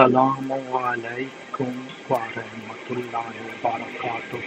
Assalamualaikum warahmatullahi wabarakatuh.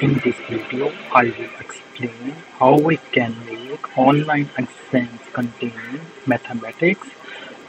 In this video, I will explain how we can make online exams containing mathematics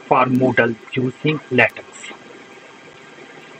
for Moodle using LaTeX.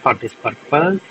For this purpose,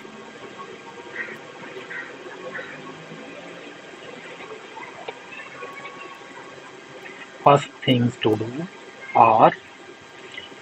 first things to do are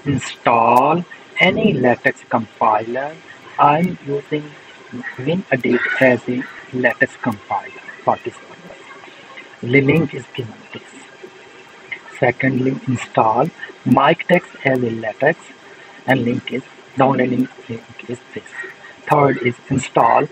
install any LaTeX compiler. I'm using WinEdt as a LaTeX compiler for this purpose. The link is given this. Secondly, install MiKTeX as a LaTeX and link is downloading link is this. Third is install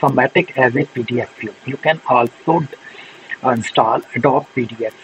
Semantic as a PDF view. You can also uh, install Adobe PDF,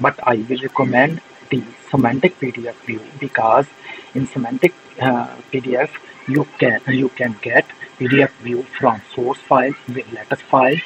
but I will recommend the semantic PDF view because in semantic uh, PDF you can you can get PDF view from source file with LaTeX file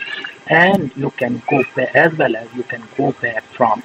and you can go back as well as you can go back from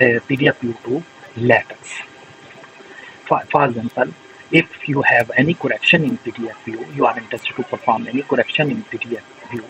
uh, PDF view to LaTeX. For, for example, if you have any correction in PDF view, you are interested to perform any correction in PDF view,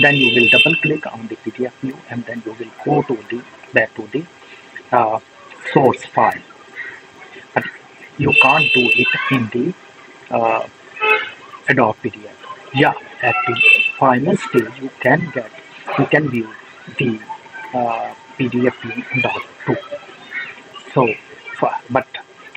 then you will double click on the PDF view and then you will go to the back to the uh, source file. But you can't do it in the uh, Adobe PDF. Yeah, at the final stage you can get you can view the uh, PDF Adobe too. So, but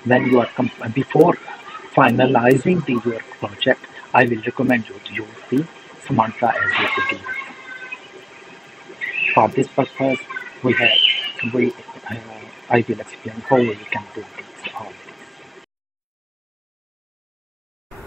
when you are before finalizing the your project, I will recommend you to use the Sumatra as your PDF. For this purpose, we have we uh, I will explain how you can do this.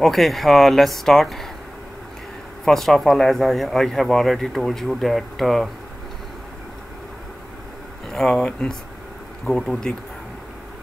Okay uh, let's start first of all as I, I have already told you that uh, uh, go to the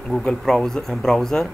Google browser, browser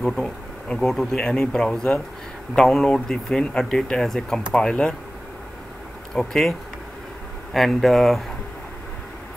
go to go to the any browser download the Win WinEdt as a compiler okay and uh,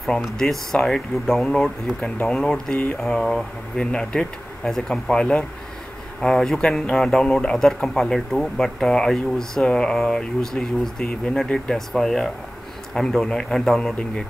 from this side you download you can download the uh, WinEdt as a compiler. Uh, you can uh, download other compiler too but uh, I use uh, uh, usually use the WinEdt that's why uh, I'm download, downloading it.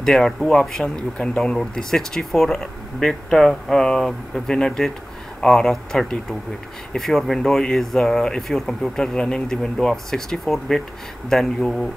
There are two options. You can download the 64 bit WinEdt or a 32 bit. If your window is if your computer running the window of 64 bit then you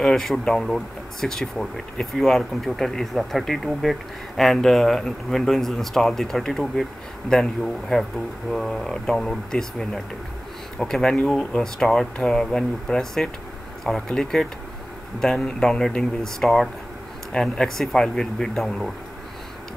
uh, should download 64 bit. If your computer is a 32 bit and uh, windows install the 32 bit then you have to uh, download this WinEdt okay when you uh, start uh, when you press it or click it then downloading will start and exe file will be download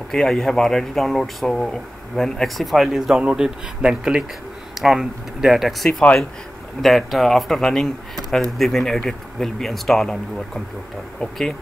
okay i have already downloaded so when exe file is downloaded then click on that exe file that uh, after running uh, the WinEdt will be installed on your computer okay?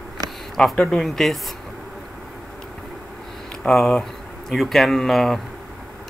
After doing this uh, you can uh,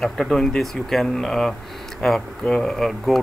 after doing this you can uh, uh, go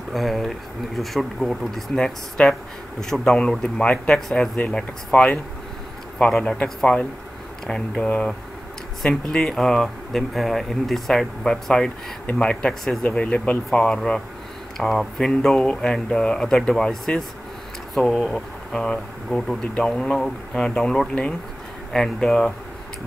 you should go to this next step. You should download the MiKTeX as a LaTeX file for a LaTeX file. And simply the, in this side website the MiKTeX is available for uh, window and uh, other devices. So uh, go to the download download link and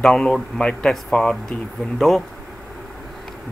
download MiKTeX for the window.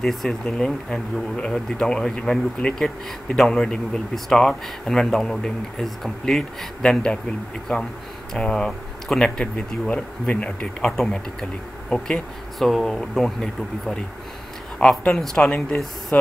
This is the link and you uh, the down uh, when you click it the downloading will be start and when downloading is complete then that will become uh, connected with your Win WinEdt automatically. Okay? So don't need to be worried. After installing this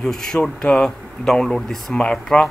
you should uh, download the Sumatra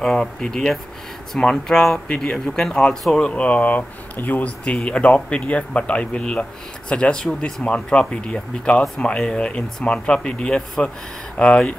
uh, PDF Sumatra PDF you can also uh, use the Adobe PDF but I will suggest you this Mantra PDF because my uh, in Sumatra PDF uh,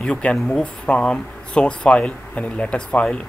you can move from source file any LaTeX file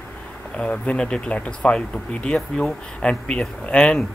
uh, WinEdt LaTeX file to PDF view and PF and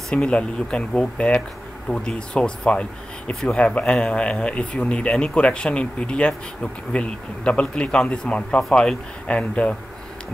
similarly you can go back to the source file if you have uh, if you need any correction in PDF you will double click on this mantra file and uh,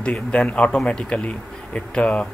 the, then automatically it uh,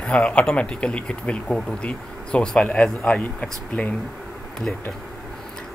uh, automatically it will go to the source file as I explained later.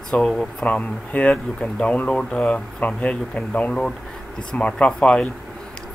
So from here you can download uh, from here you can download the Sumatra file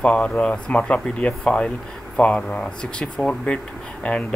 for uh, Sumatra PDF file for 64-bit and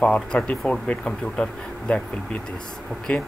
for 34-bit computer that will be this okay?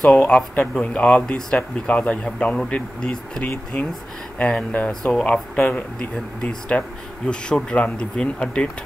So after doing all these steps because I have downloaded these three things and uh, so after the, uh, these steps you should run the WinEdt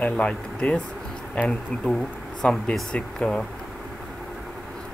uh, like this and do some basic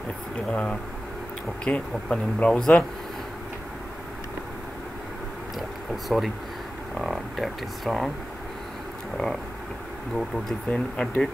if okay open in browser. Oh sorry uh, that is wrong. Uh, go to the WinEdt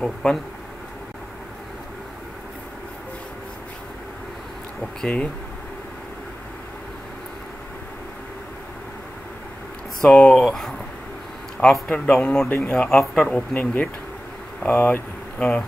open. Okay. So after downloading uh, after opening it uh, uh,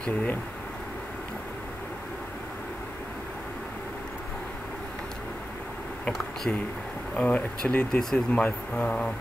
okay. Okay uh, actually this is my uh,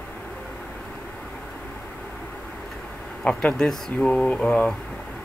after this you uh,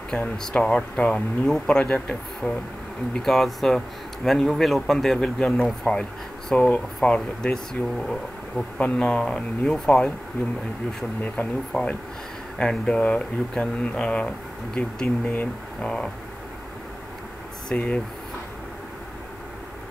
can start a new project if, uh, because uh, when you will open there will be a no file. So for this you open a new file. You you should make a new file. And uh, you can give the name save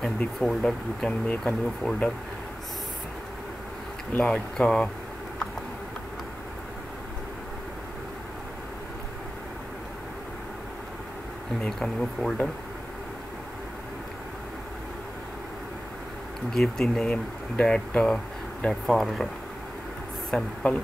in the folder. You can make a new folder like make a new folder give the name that uh, that for sample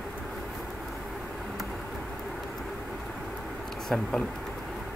sample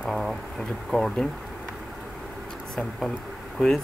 uh, recording sample quiz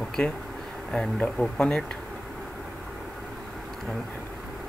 okay and uh, open it and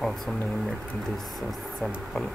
also name it this uh, sample.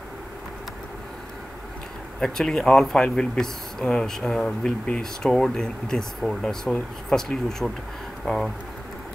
Actually all file will be uh, uh, will be stored in this folder. So firstly you should uh,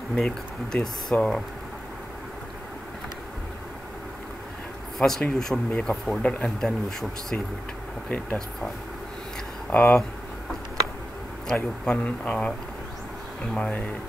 make this uh, firstly you should make a folder and then you should save it. Okay that's fine. Uh, I open my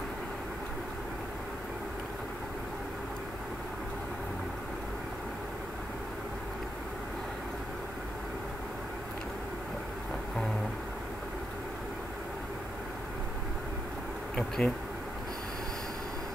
okay.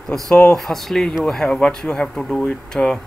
So, so firstly you have what you have to do it uh,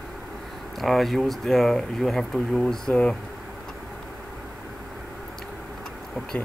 uh, use uh, you have to use uh, okay.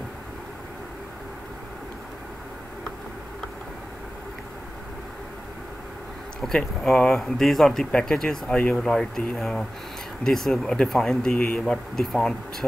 Okay uh, these are the packages. I write the uh, this define the what the font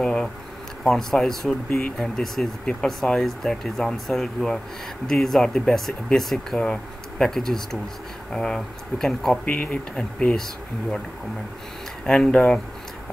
font size should be and this is paper size that is answer you are these are the basic basic uh, packages tools. Uh, you can copy it and paste in your document. And uh,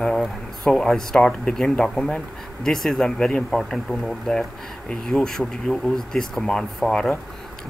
uh so I start begin document. This is um, very important to note that you should use this command for uh,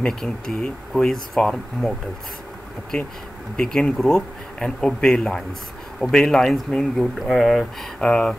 making the quiz for models okay begin group and obey lines. Obey lines mean you uh, uh,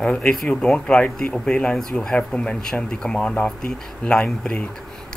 uh, if you don't write the obey lines you have to mention the command of the line break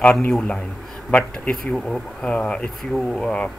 or new line. But if you uh, if you uh,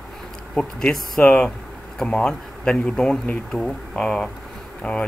put this uh, command then you don't need to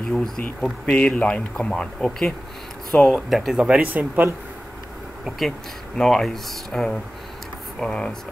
use the obey line command okay? So that is a very simple okay? Now I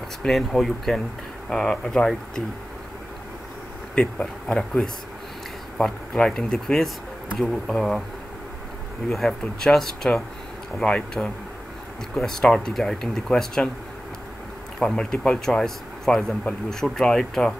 explain how you can write the paper or a quiz. For writing the quiz you uh, you have to just uh, write uh, start the writing the question for multiple choice. For example you should write uh,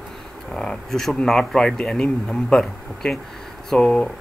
uh, you should not write the any number okay? So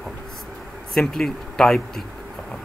simply type the uh,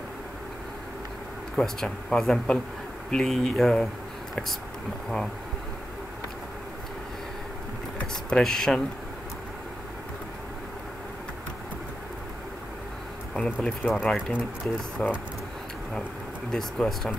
question. For example please expression. For example if you are writing this uh, uh, this question.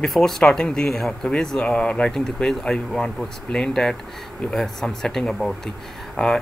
Before starting the uh, quiz uh, writing the quiz I want to explain that you, uh, some setting about the uh,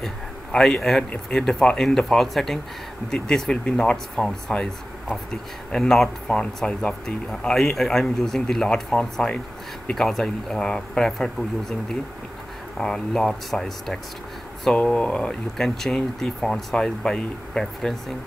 I had if in default in default setting th this will be not font size of the and not font size of the uh, I, I I'm using the large font size because I uh, prefer to using the uh, large size text. So uh, you can change the font size by preferencing.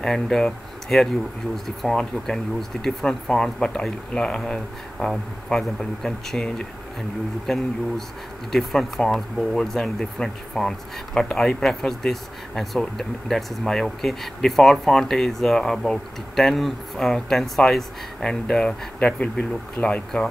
And uh, here you use the font you can use the different fonts but I uh, um, for example you can change and you, you can use different fonts bolds and different fonts. But I prefer this and so th that is my okay. Default font is uh, about the 10 uh, 10 size and uh, that will be look like uh,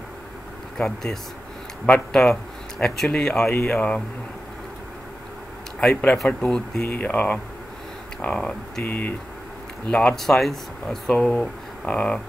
got this. But uh, actually I um, I prefer to the uh, the large size. So uh,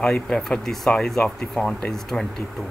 I prefer the size of the font is 22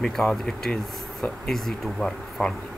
because it is uh, easy to work for me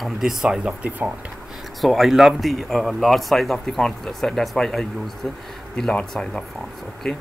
on this size of the font. So I love the uh, large size of the font that's why I use the, the large size of fonts okay?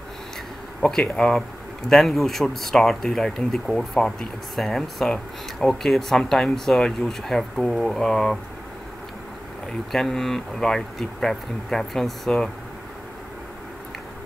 Okay uh, then you should start the writing the code for the exams. Uh, okay sometimes uh, you have to you can write the pref in preference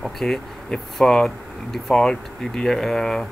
okay if uh, default PDF uh,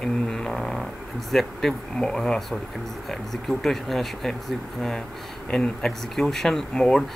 in uh, executive uh, sorry ex execution uh, exe uh, in execution mode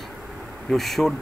you should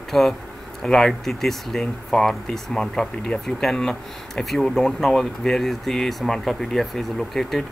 write the, this link for this mantra pdf you can if you don't know where is this mantra pdf is located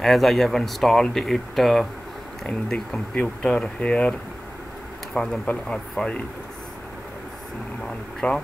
as i have installed it in the computer here. For example if i mantra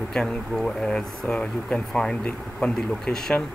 you can go as uh, you can find the open the location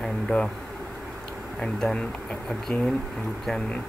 and uh, and then again you can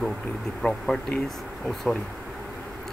go to the properties. Oh sorry.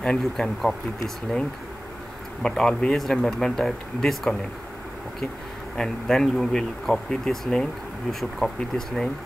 And you can copy this link. But always remember that this link okay? And then you will copy this link. You should copy this link.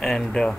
And uh,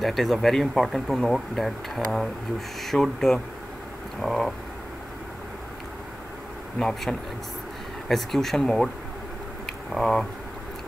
that is a very important to note that uh, you should uh, uh, in option ex execution mode uh,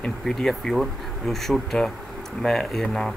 in PDF viewer you should uh, in uh,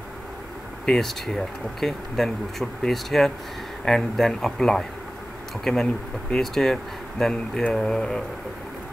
paste here okay? Then you should paste here and then apply okay? When you paste here then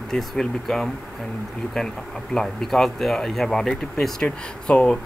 this will become and you can apply because I have already pasted so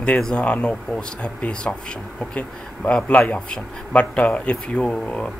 there is uh, no post uh, paste option okay? Apply option. But uh, if you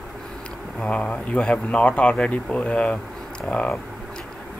uh, you have not already uh, uh,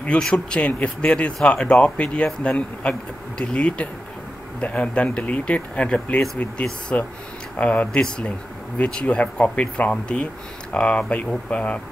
you should change. If there is a adobe pdf then uh, delete uh, then delete it and replace with this uh, this link which you have copied from the by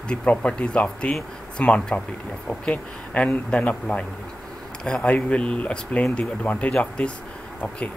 the properties of the Sumatra PDF okay? And then applying it. I will explain the advantage of this okay?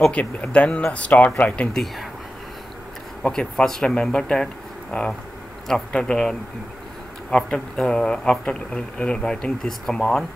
Okay then start writing the okay first remember that uh, after uh, after uh, after writing this command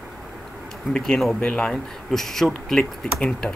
begin obey line you should click the enter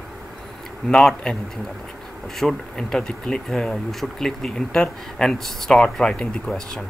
not anything other. You should enter the uh, you should click the enter and start writing the question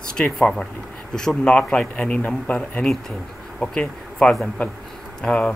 straightforwardly. You should not write any number anything okay? For example uh,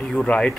you write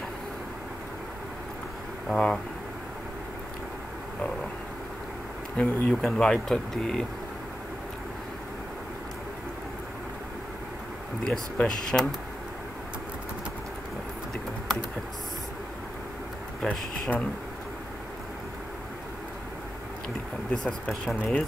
uh, uh, you can write the the expression. The, the expression. The, this expression is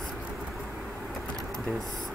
this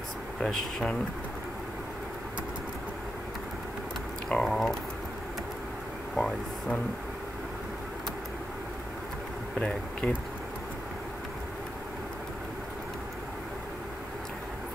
expression of Poisson bracket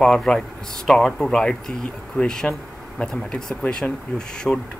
for right start to write the equation mathematics equation you should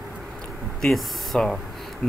this uh,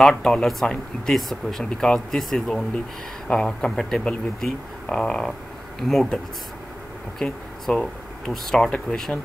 not dollar sign this equation because this is only uh, compatible with the uh, models okay? So to start equation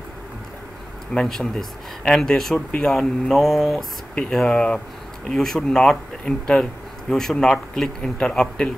mention this. And there should be a no uh, you should not enter you should not click enter up till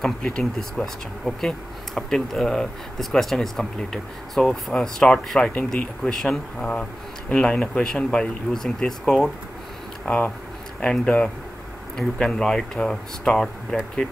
completing this question okay up till uh, this question is completed. So uh, start writing the equation uh, inline equation by using this code. And you can write start bracket.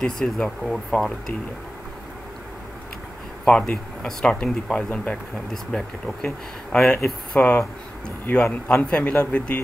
This is the code for the for the uh, starting the Python back uh, this bracket okay? Uh, if you are unfamiliar with the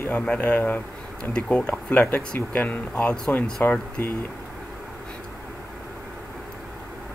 the code of latex you can also insert the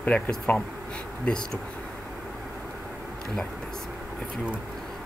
brackets from this too like this. If you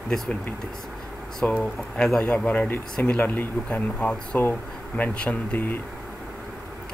this will be this. So as I have already similarly you can also mention the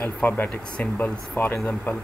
alphabetic symbols. For example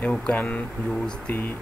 you can use the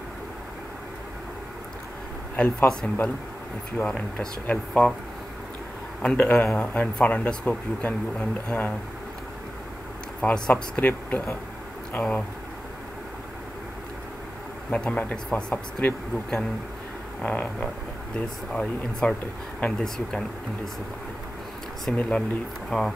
alpha symbol. If you are interested alpha and uh, and for underscore you can use and uh, for subscript uh, uh, mathematics for subscript you can uh, this I insert it and this you can in similarly uh,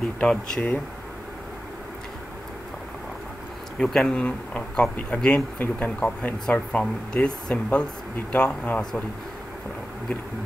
beta j you can uh, copy again you can copy insert from these symbols beta uh, sorry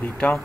beta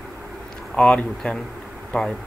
or you can type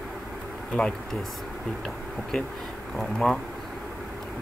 like this beta okay? Comma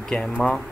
gamma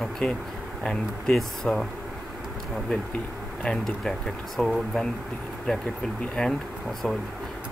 okay and this uh, uh will be end the bracket. So when the bracket will be end uh, so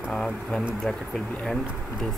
uh, when bracket will be end this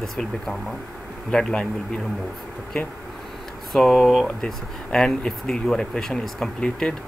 this will become a red line will be removed okay? So this and if the your equation is completed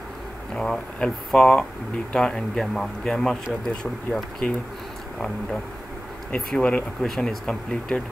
uh, alpha beta and gamma. Gamma there should be a k and uh, if your equation is completed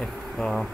if uh,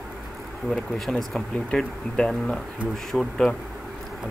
your equation is completed then you should uh,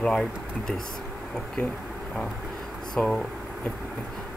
write this okay? Uh, so if,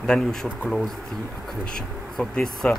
then you should close the equation. So this uh,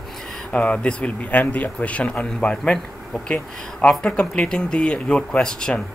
uh, this will be end the equation environment okay? After completing the your question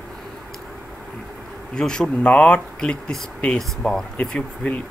you should not click the space bar. If you will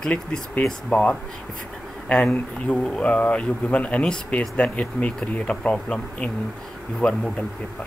click the space bar if and you uh, you given any space then it may create a problem in your Moodle paper.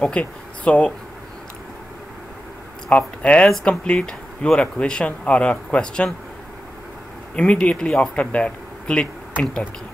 Okay so after as complete your equation or a question immediately after that click enter key.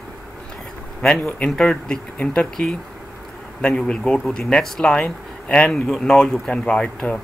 When you enter the enter key then you will go to the next line and you now you can write uh,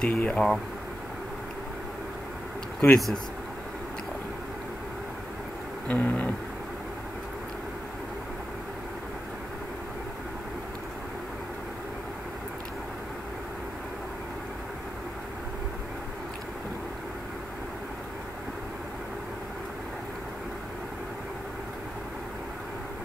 the uh, quizzes mm.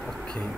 okay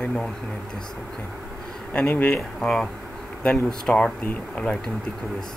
I don't need this okay anyway uh, then you start the writing the quiz.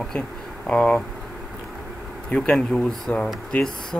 Okay uh, you can use uh, this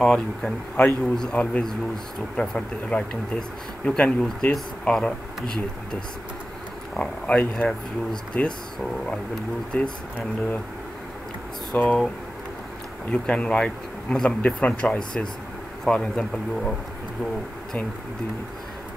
or you can I use always use to prefer the writing this. You can use this or uh, this. Uh, I have used this so I will use this and uh, so you can write different choices. For example you you think the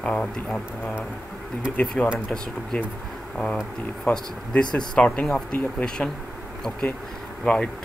the, uh, the, if you are interested to give uh, the first this is starting of the equation okay? Write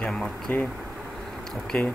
gamma k okay?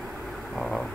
Uh,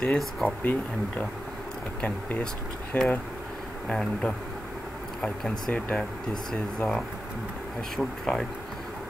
this copy and uh, I can paste here and uh, I can say that this is uh, I should write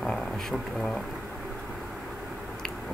uh, I should uh,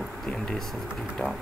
okay and this is beta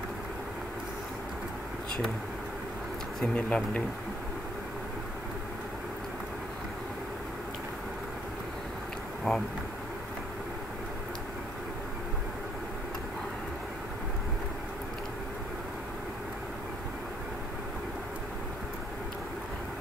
J similarly um,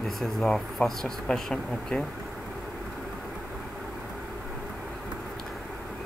this is the first expression okay.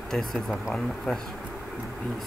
This is the one the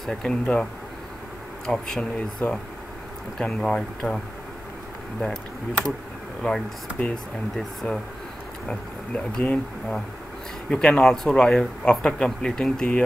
second uh, option is uh, you can write uh, that you should write the space and this uh, uh, again uh, you can also write after completing the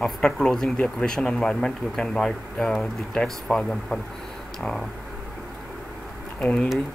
after closing the equation environment you can write the text for example only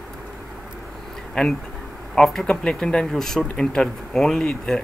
and after completing that you should enter only uh,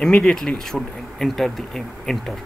immediately should enter the enter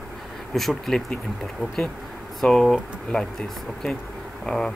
you should click the enter okay? So like this okay? Uh,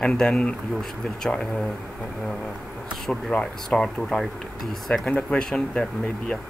and then you will uh, uh, should write, start to write the second equation. That may be a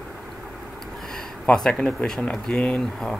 for second equation again uh,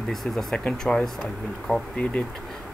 this is the second choice. I will copy it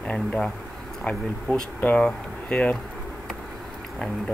and uh, I will post here. And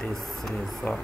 this is uh,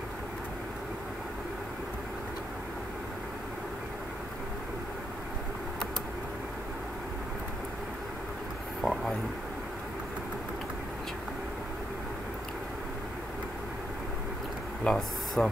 five plus uh,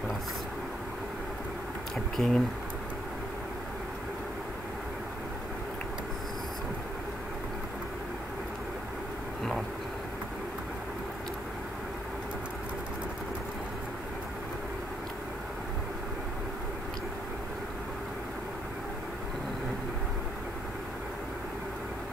plus. Again so not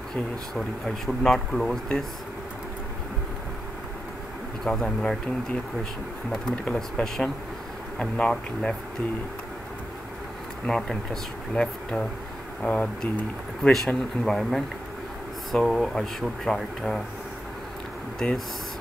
okay sorry I should not close this because I'm writing the equation mathematical expression. I'm not left the not interested left uh, uh, the equation environment. So I should write uh, this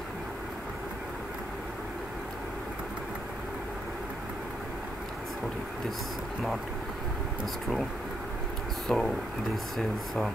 sorry this not is true. So this is um,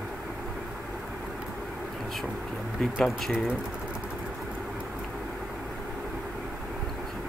should beta j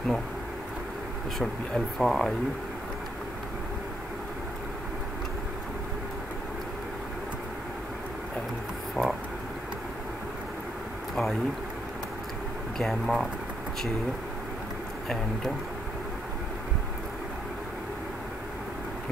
no it should be alpha i alpha i gamma j and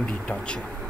beta j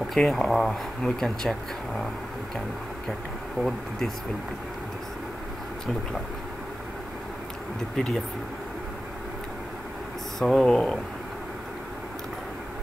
okay uh, we can check uh, we can get how this will be this. Look like the pdf view. So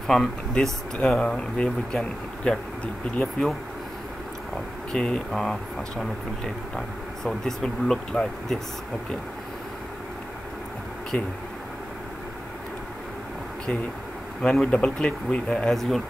from this uh, way we can get the pdf view. Okay uh, first time it will take time. So this will look like this. Okay. Okay. Okay. When we double click we uh, as you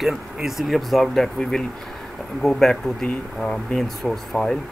can easily observe that we will go back to the uh, main source file.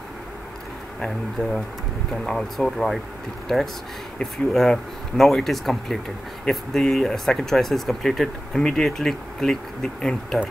And uh, you can also write the text if you uh, now it is completed. If the uh, second choice is completed immediately click the enter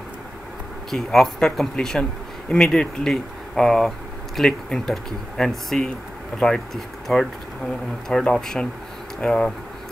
key. After completion immediately uh, click enter key and see write the third uh, third option.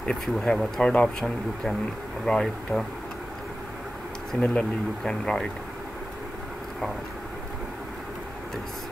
If you have a third option you can write similarly you can write uh, this.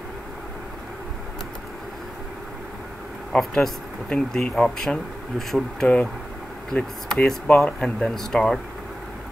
After putting the option you should uh, click spacebar and then start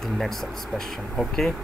the next expression okay?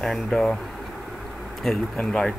And uh, here you can write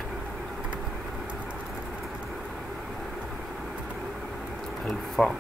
alpha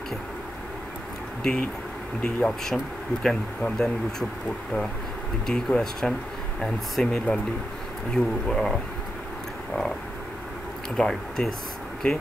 okay d d option. You can uh, then you should put uh, the d question and similarly you uh, uh, write this okay?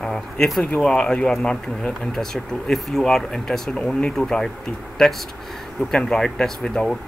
Uh, if you are you are not interested to if you are interested only to write the text you can write text without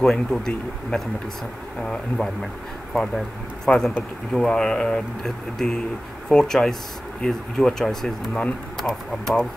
going to the mathematics uh, environment. For that for example you are uh, the, the fourth choice is your choice is none of above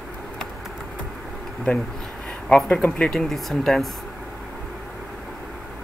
then after completing the sentence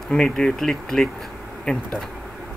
immediately click enter.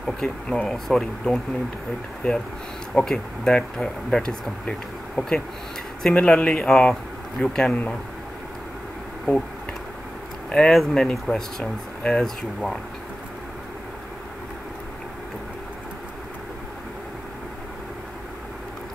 Okay no sorry don't need it here. Okay that uh, that is complete. Okay similarly uh, you can put as many questions as you want.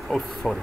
Oh sorry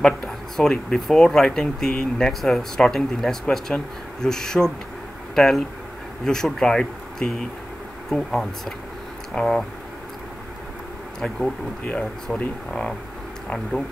but sorry before writing the next uh, starting the next question you should tell you should write the true answer. Uh, I go to the uh, sorry uh, undo.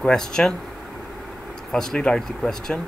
Question. Firstly write the question.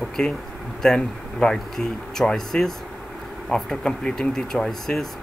Okay then write the choices. After completing the choices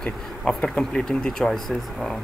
okay after completing the choices uh,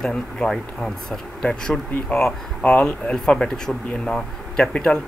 then right answer. That should be uh, all alphabetic should be in a capital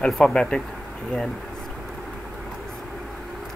alphabetic and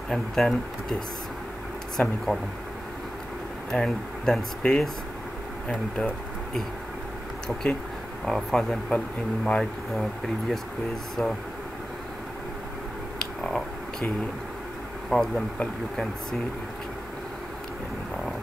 and then this semicolon. And then space and uh, a. Okay? Uh, for example in my uh, previous quiz uh, okay. For example you can see it in uh,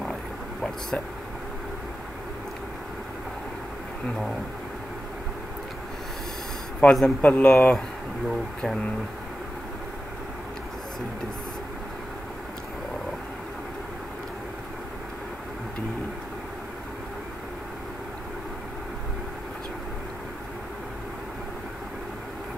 my whatsapp. No. For example uh, you can see this uh, d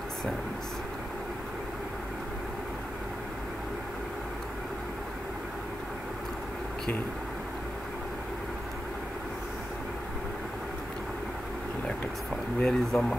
exams okay latex file where is the my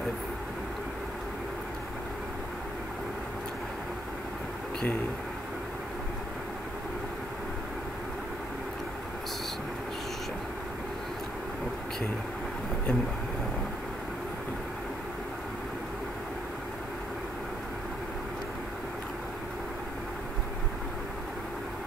okay S- okay in uh,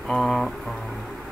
uh, uh,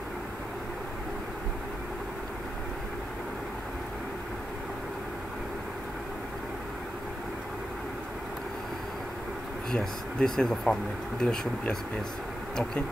yes this is a format there should be a space. Okay?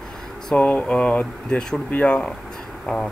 So uh, there should be a uh,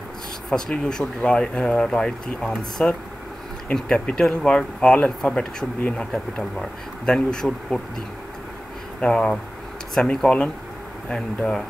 firstly you should write uh, write the answer in capital word. All alphabetic should be in a capital word. Then you should put the uh, semicolon and uh,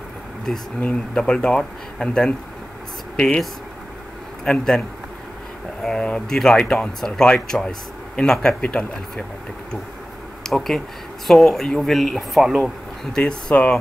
this mean double dot and then space and then uh, the right answer right choice in a capital alphabetic too okay so you will follow this uh,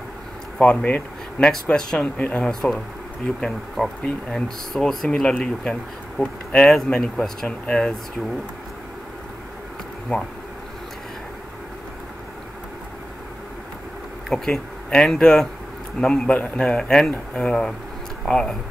format. Next question uh, so you can copy and so similarly you can put as many question as you want. Okay and uh, number uh, and uh,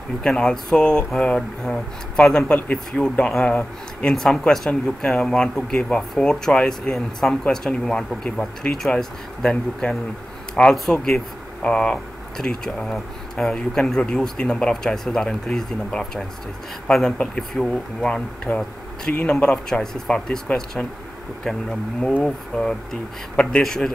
you can also uh, uh, for example if you uh, in some question you can want to give a four choice in some question you want to give a three choice then you can also give uh, three uh, uh, you can reduce the number of choices or increase the number of choices. For example if you want uh, three number of choices for this question you can uh, move uh, the but they should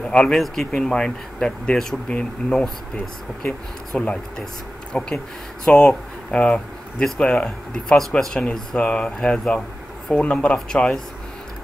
always keep in mind that there should be no space okay? So like this okay. So uh, this que- the first question is uh, has a four number of choice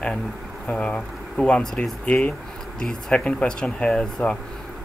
and uh, two answer is a. The second question has uh,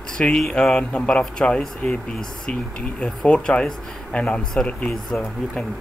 three uh, number of choice a b c d uh, four choice and answer is uh, you can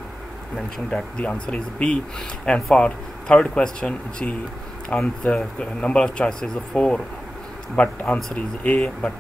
mention that the answer is b. And for third question g and the number of choices is four but answer is a but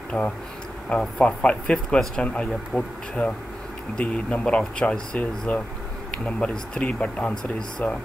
uh, for fi- fifth question i have put uh, the number of choices uh, number is 3 but answer is uh,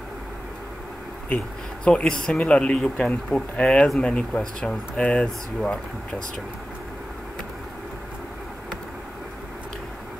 a. So is similarly you can put as many questions as you are interested.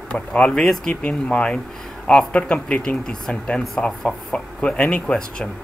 But always keep in mind after completing the sentence of, of any question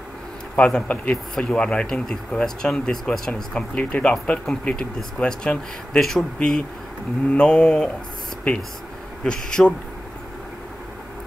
for example if you are writing this question this question is completed after completing this question there should be no space. You should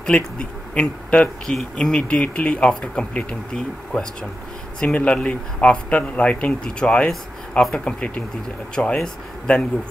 click the enter key immediately after completing the question. Similarly after writing the choice after completing the choice then you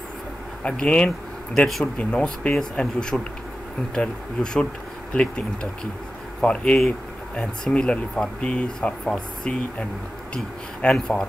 again there should be no space and you should enter you should click the enter key for a and similarly for b for c and d and for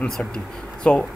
answer d. So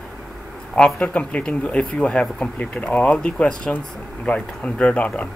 after completing if you have completed all the questions write 100 or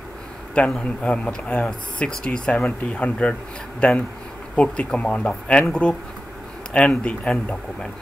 10 uh, uh, 60 70 100 then put the command of n group and the end document.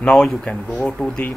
Now you can go to the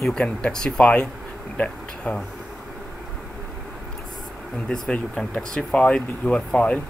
you can textify that uh, in this way you can textify the, your file.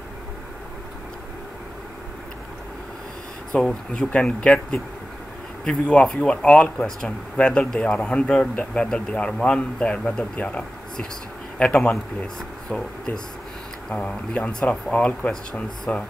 So you can get the preview of your all question whether they are 100 whether they are 1 whether they are 60 at a one place. So this uh, the answer of all questions uh,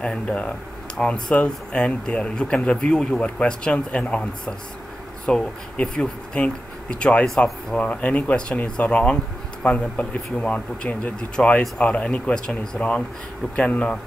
and uh, answers and there you can review your questions and answers. So if you think the choice of uh, any question is wrong for example if you want to change it, the choice or any question is wrong you can uh,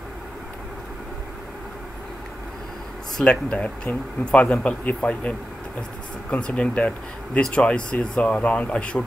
select that thing. For example if I uh, considering that this choice is uh, wrong I should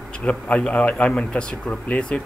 I, I, am interested to replace it.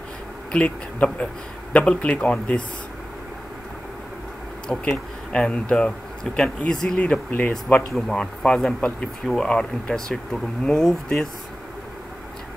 Click dub double click on this. Okay? And uh, you can easily replace what you want. For example if you are interested to remove this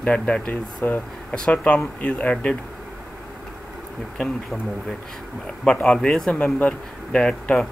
that that is uh, extra term is added you can remove it. But always remember that uh,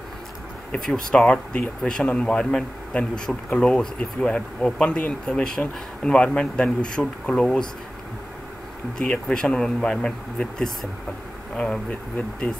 if you start the equation environment then you should close. If you had opened the equation environment then you should close the equation environment with this symbol uh, with, with this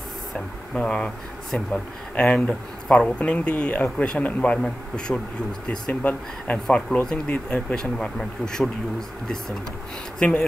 uh, symbol. And for opening the equation environment you should use this symbol. And for closing the equation environment you should use this symbol.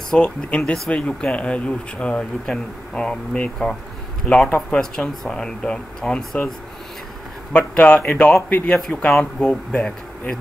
So in this way you can uh, you uh, you can uh, make a lot of questions and uh, answers but uh, Adobe PDF you can't go back.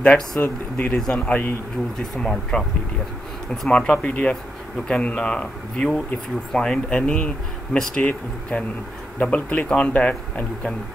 That's uh, the reason I use the Sumatra PDF in Sumatra PDF you can uh, view if you find any mistake you can double click on that and you can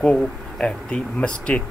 go at the mistake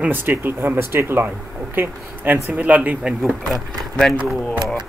mistake uh, mistake line okay? And similarly when you uh, when you uh,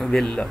will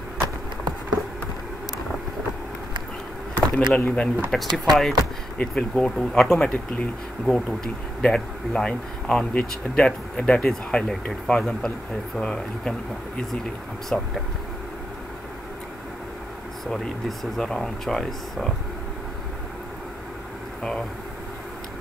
similarly when you textify it it will go to automatically go to the that line on which that that is highlighted. For example if uh, you can easily observe that. Sorry this is a wrong choice uh, uh,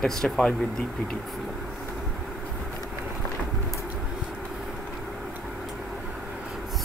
textify with the PDF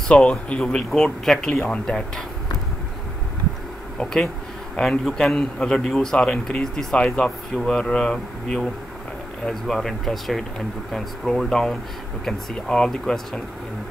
so you will go directly on that. Okay and you can reduce or increase the size of your uh, view as you are interested. And you can scroll down. You can see all the question in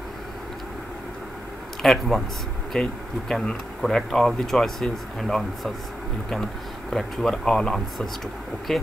at once. Okay? You can correct all the choices and answers. You can correct your all answers too. Okay?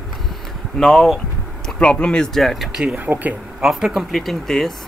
Now problem is that okay okay. After completing this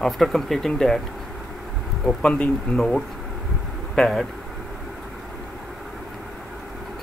after completing that open the notepad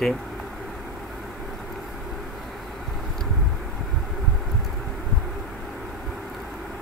okay.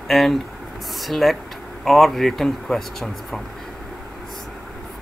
And select all written questions from.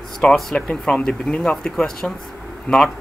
Start selecting from the beginning of the questions not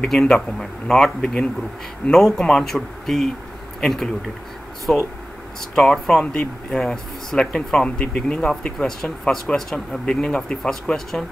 begin document not begin group. No command should be included. So start from the uh, selecting from the beginning of the question first question uh, beginning of the first question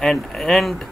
and end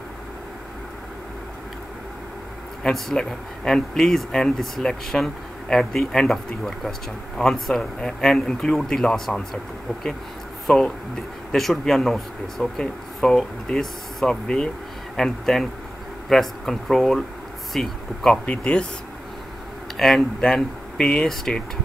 and select and please end the selection at the end of the your question. Answer uh, and include the last answer too okay? So th there should be a no space okay? So this way and then press control c to copy this and then paste it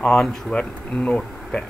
on your notepad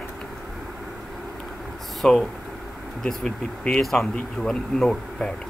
so this will be based on the your notepad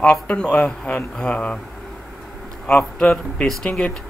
after uh, uh, after pasting it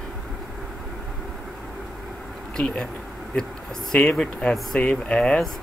it save it as save as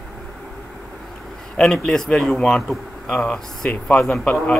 any place where you want to uh, save. For example I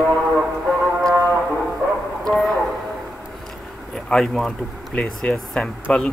I want to place a sample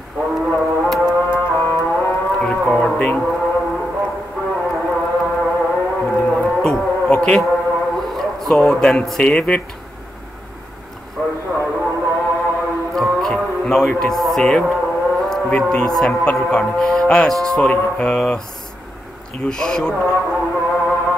recording two okay? So then save it. Okay now it is saved with the sample recording. Uh, sorry uh, you should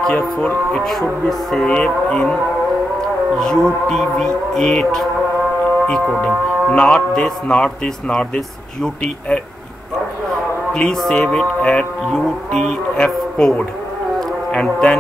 careful it should be saved in UTF-8 encoding not this not this not this UT uh, please save it at UTF code. And then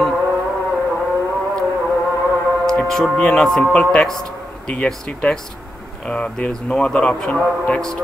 it should be in a simple text txt text. Uh, there is no other option text.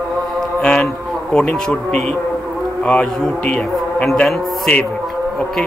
And coding should be uh, UTF and then save it okay?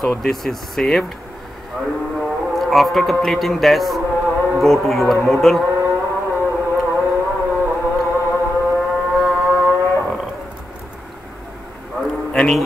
So this is saved after completing this go to your Moodle. Uh, any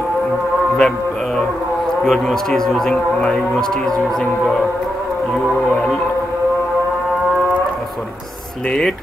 web uh, your university is using my university is using uh, UL uh, sorry slate.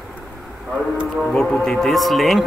Go to the this link.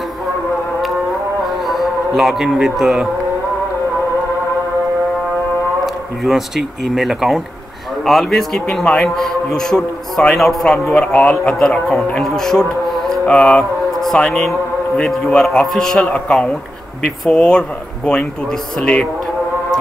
Log in with the university email account always keep in mind you should sign out from your all other account and you should uh, sign in with your official account before going to the slate.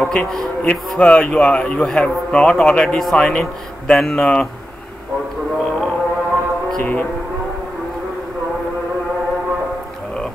Okay? If uh, you are you have not already signed in then uh, okay. Uh,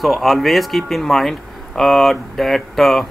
so always keep in mind that uh,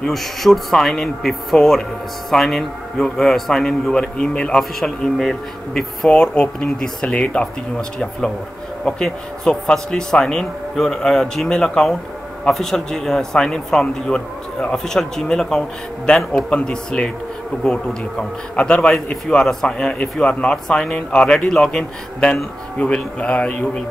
you should sign in before sign in you uh, sign in your email official email before opening the slate of the university of lahore. Okay? So firstly sign in your uh, gmail account official uh, sign in from the, your uh, official gmail account then open the slate to go to the account. Otherwise if you are uh, if you are not sign in already login then you will uh, you will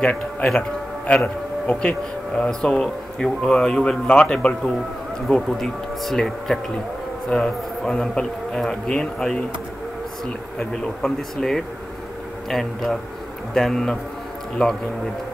get error error okay? Uh, so you uh, you will not able to go to the slate directly. So for example again I I will open the slate and then log in with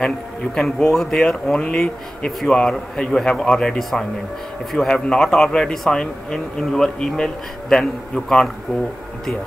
and you can go there only if you are you have already signed in. If you have not already signed in in your email then you can't go there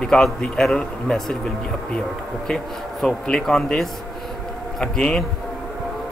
because the error message will be appeared okay? So click on this again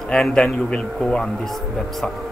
and then you will go on this website.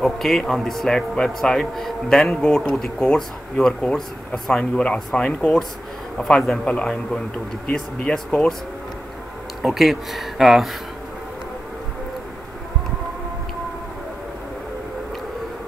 Okay on the slate website. Then go to the course your course assign your assigned course. For example i am going to the BS, BS course. Okay uh,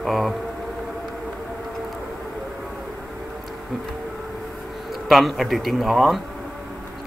uh, turn editing on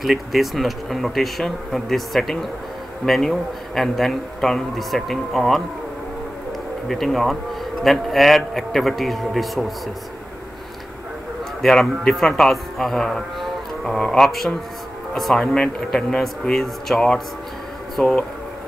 click this notation uh, this setting menu and then turn the setting on editing on then add activity resources. There are different uh, uh, options assignment attendance quiz charts. So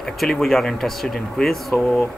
actually we are interested in quiz so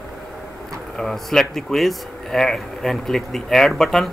uh, select the quiz and click the add button.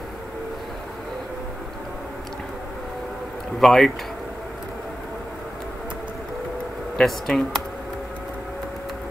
Write testing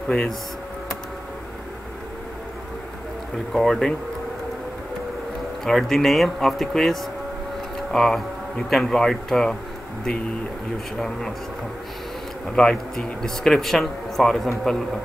quiz recording. Write the name of the quiz. Uh, you can write uh, the should um, write the description. For example uh,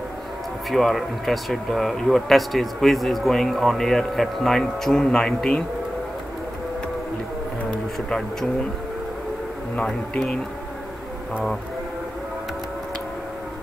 if you are interested uh, your test is quiz is going on air at 9 June 19 uh, you should write June 19 uh,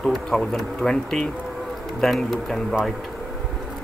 2020 then you can write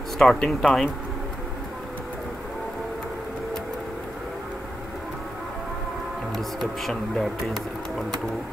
starting time. And description that is equal to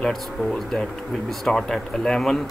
let's suppose that will be start at 11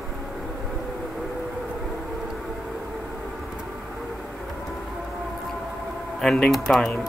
ending time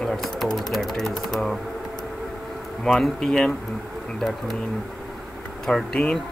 let's suppose that is uh, 1 p.m that mean 13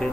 okay.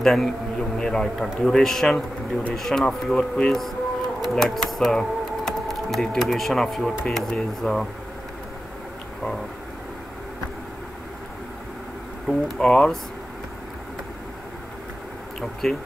Then you may write a duration duration of your quiz. Let's uh, the duration of your quiz is uh, uh, two hours. Okay.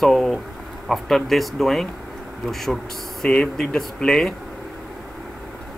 So after this doing you should save the display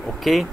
okay?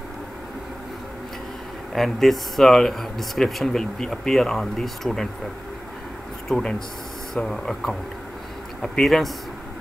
And this uh, description will be appear on the student web students uh, account. Appearance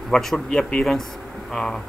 what should be appearance? Uh,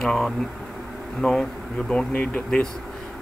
uh, no you don't need this.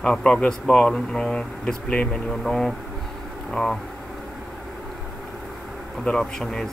Uh, progress bar no. Display menu no. Uh, other option is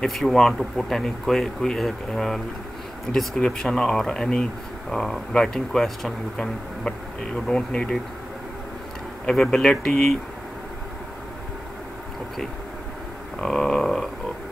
if you want to put any uh, description or any uh, writing question you can but you don't need it. Availability okay uh,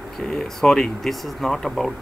okay sorry this is not about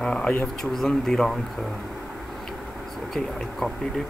uh, I have chosen the wrong uh, so okay I copied it.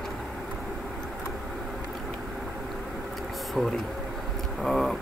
Sorry uh,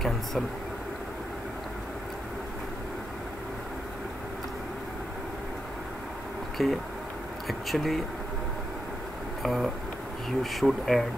cancel. Okay actually uh, you should add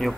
your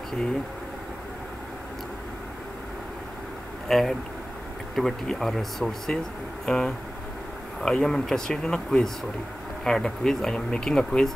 okay. Add activity or resources. Uh, I am interested in a quiz sorry. Add a quiz. I am making a quiz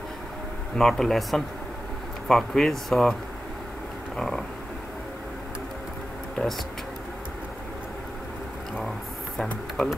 not a lesson. For quiz uh, uh, test. Uh, sample.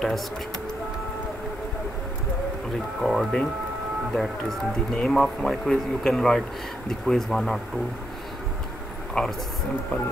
Test. Recording. That is the name of my quiz. You can write the quiz one or two. Or simple.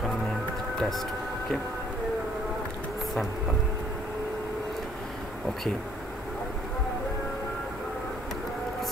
Can name the test. Okay. Sample. Okay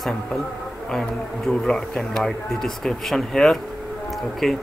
sample and you can write the description here okay?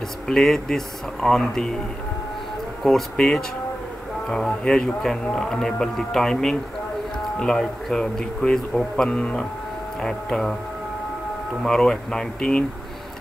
Display this on the course page. Uh, here you can enable the timing like uh, the quiz open at uh, tomorrow at 19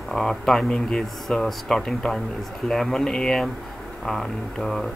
uh, timing is uh, starting time is 11 a.m and uh,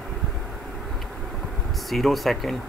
zero second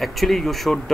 actually you should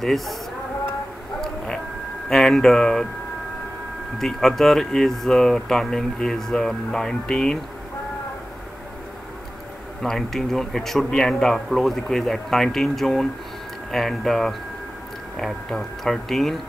this and the other is uh, timing is uh, 19 19 June. It should be and uh, close the quiz at 19 June and uh, at uh, 13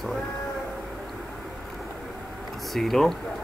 sorry. 0 uh,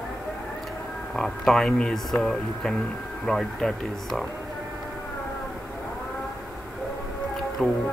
Uh, time is uh, you can write that is uh, 2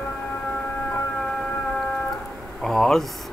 hours.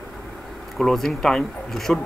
Closing time you should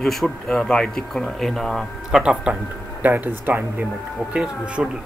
you should uh, write the in a cutoff time. That is time limit okay? You should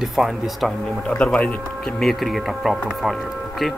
define this time limit. Otherwise it can, may create a problem for you okay?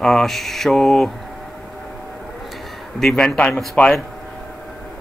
Uh, show the when time expire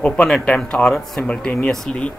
open attempt are simultaneously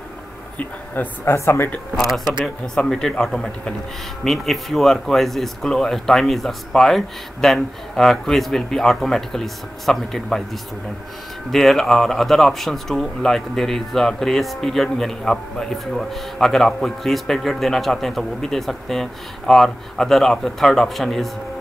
uh, submit, uh, submit, submitted automatically mean if your quiz is uh, time is expired then uh, quiz will be automatically su submitted by the student there are other options too like there is a grace period यानी आप if you अगर आप कोई grace period देना चाहते हैं तो वो भी दे सकते हैं और other third option is uh, uh,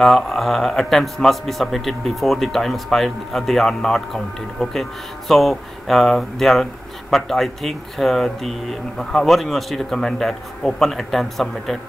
attempts must be submitted before the time expired uh, they are not counted okay? So they are but i think the our university recommend that open attempts submitted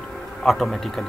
automatically.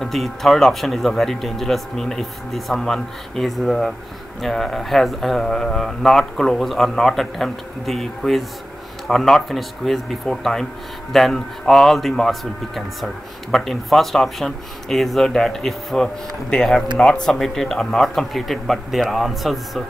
The third option is a very dangerous mean if the someone is uh, uh, has uh, not close or not attempt the quiz or not finished quiz before time then all the marks will be cancelled. But in first option is uh, that if uh, they have not submitted or not completed but their answers uh,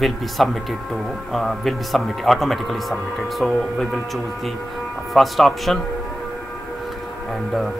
will be submitted to uh, will be submitted automatically submitted. So we will choose the first option. And uh,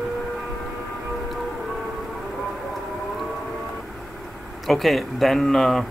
okay then uh,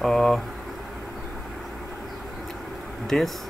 uh, this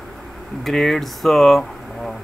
grades uh, uh,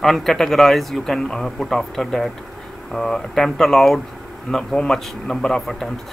uncategorized you can uh, put after that. Uh, attempt allowed how much number of attempts.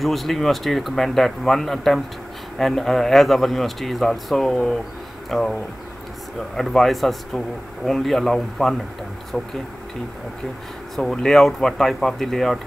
Usually university recommend that one attempt and as our university is also advise us to only allow one attempt. Okay okay. So layout what type of the layout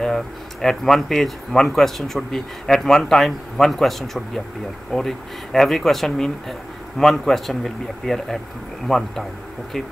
uh, at one page one question should be at one time one question should be appear. Or every question mean uh, one question will be appear at one time okay?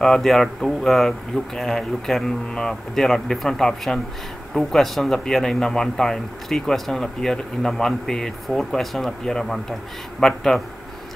Uh, there are two uh, you can you can uh, there are different option. Two questions appear in a one time three questions appear in a one page four questions appear at one time. But uh,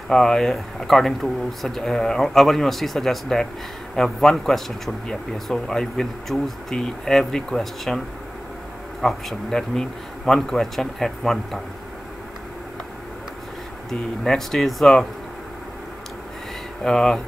uh, according to uh, our university suggests that uh, one question should be appear. So i will choose the every question option. That means one question at one time. The next is uh, uh,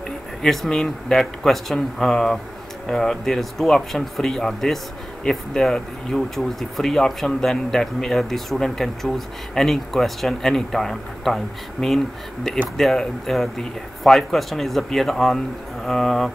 it's mean that question uh, uh, there is two option free or this. If the you choose the free option then that may, uh, the student can choose any question any time time. Mean the, if the uh, the five question is appeared on uh,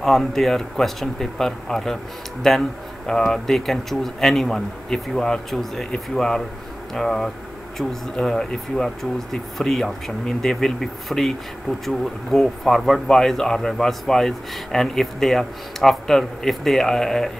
on their question paper or uh, then uh, they can choose anyone. If you are choose if you are uh, choose uh, if you are choose the free option mean they will be free to choose go forward wise or reverse wise. And if they are after if they uh,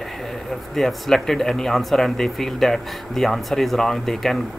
if they have selected any answer and they feel that the answer is wrong they can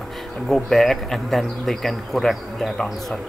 go back and then they can correct that answer.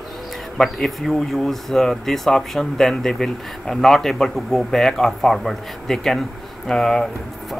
But if you use uh, this option then they will uh, not able to go back or forward. They can uh,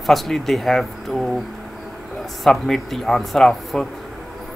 firstly they have to submit the answer of uh,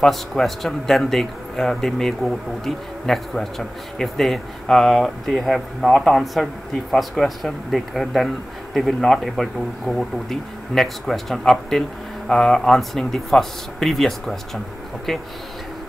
first question then they uh, they may go to the next question. If they uh, they have not answered the first question they uh, then they will not able to go to the next question up till uh, answering the first previous question okay?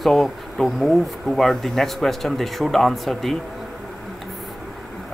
So to move toward the next question they should answer the uh, uh,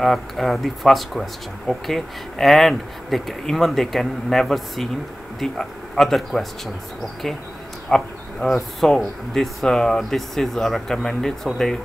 the first question okay? And they ca- even they can never seen the uh, other questions okay? Up uh, so this uh, this is uh, recommended so they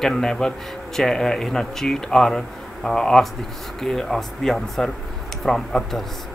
can never uh, in a cheat or uh, ask the ask the answer from others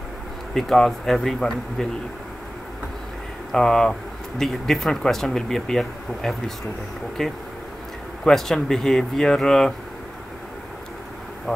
because everyone will the different question will be appear to every student okay? Question behavior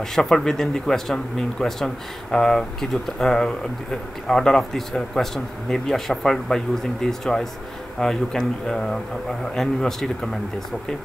shuffled within the question mean question uh, ki jo uh, uh, order of these uh, questions maybe are shuffled by using these choice. Uh, you can uh, uh, uh, and university recommend this okay?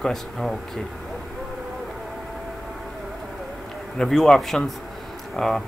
Question okay. Review options uh,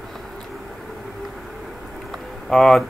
uh,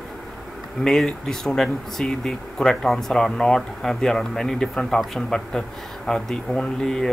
may the student see the correct answer or not? Uh, there are many different options but uh, uh, the only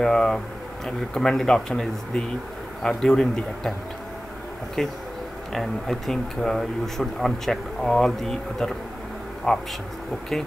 uh, recommended option is the uh, during the attempt okay? And i think uh, you should uncheck all the other options okay?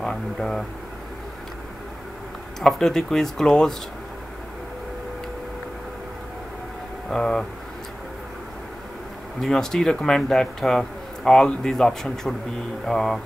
And uh, after the quiz closed uh, the university recommend that uh, all these options should be uh,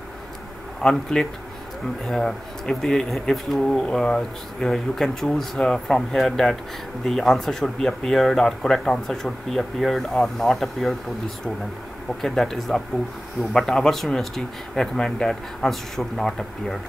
unclicked uh, if the if you uh, uh, you can choose uh, from here that the answer should be appeared or correct answer should be appeared or not appeared to the student. Okay that is up to you. But our university recommend that answer should not appear.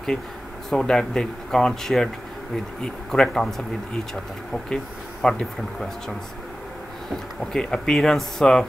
Okay so that they can't share with e- correct answer with each other. Okay for different questions. Okay appearance uh,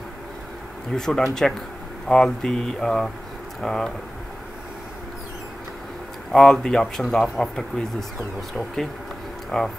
you should uncheck all the uh, uh, all the options of after quiz is closed okay? Uh,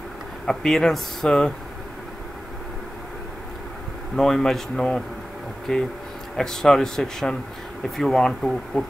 appearance uh, no image no okay? Extra restriction if you want to put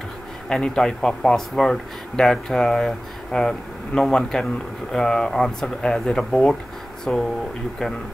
any type of password that uh, uh, no one can uh, answer as a robot so you can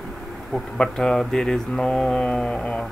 put but uh, there is no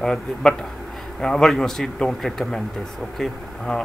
uh, but our university don't recommend this okay?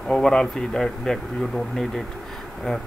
Overall feedback you don't need it.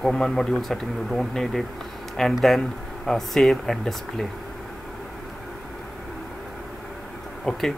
Common module setting you don't need it. And then save and display. Okay?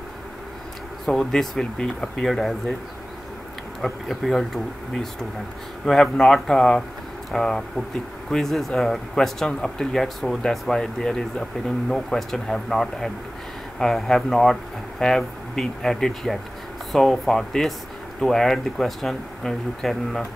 So this will be appeared as a appeal to the student. You have not uh, uh, put the quizzes uh, questions up till yet so that's why there is appearing no question have not add, uh, have not have been added yet. So for this to add the question uh, you can uh,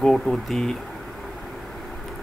go to the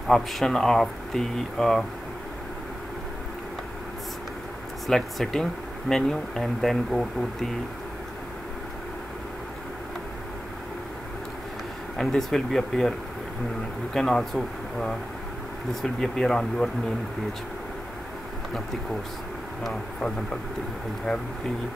option of the select setting menu and then go to the and this will be appear in, you can also uh, this will be appear on your main page of the course uh, for example we have the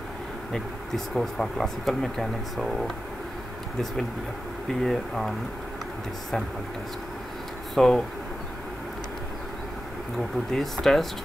make this course for classical mechanics so this will be appear on this sample test. So go to this test.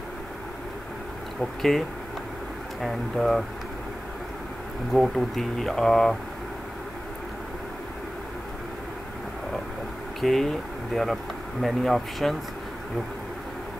Okay. And uh, go to the uh, okay. There are many options. You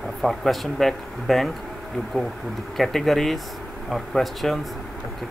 uh, for question back bank you go to the categories or questions. Okay.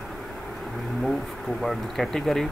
We move toward the category.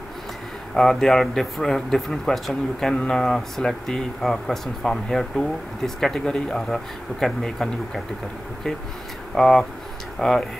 Uh, there are different different questions you can uh, select the uh, questions from here to this category or uh, you can make a new category. Okay. Uh,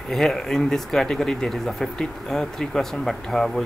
here in this category there is a 53 question but we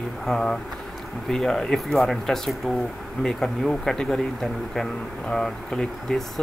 we, uh, if you are interested to make a new category then you can uh, click this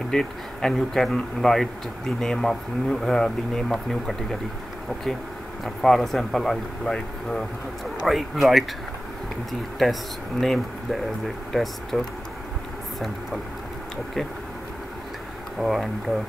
edit and you can write the name of new uh, the name of new category okay? For example i like uh, i write the test name as a test sample okay? Uh, and uh,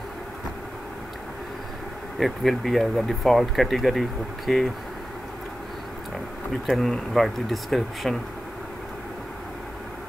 it will be as a default category okay? You can write the description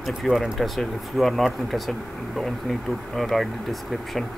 if you are interested. If you are not interested don't need to uh, write the description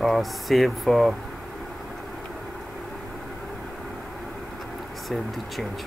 uh, save uh, save the change.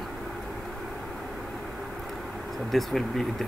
So this will be the,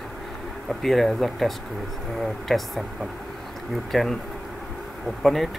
appear as a test quiz uh, test sample. You can open it.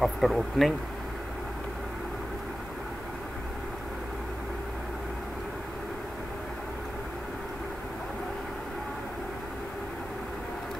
After opening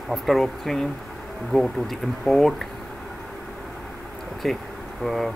after opening go to the import. Okay uh,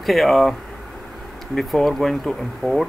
okay uh, before going to import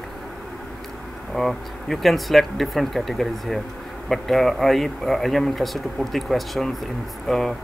uh, you can select different categories here but uh, I uh, I am interested to put the questions in uh,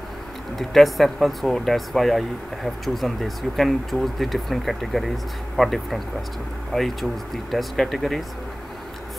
the test sample so that's why I have chosen this. You can choose the different categories for different questions. I choose the test categories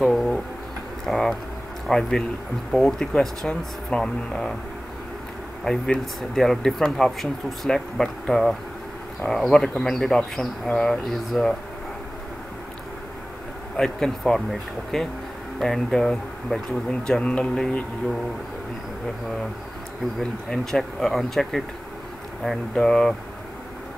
so uh, I will import the questions from uh, I will there are different options to select but uh, uh our recommended option uh, is uh, Aiken format okay? And by choosing generally you you will uncheck uncheck it and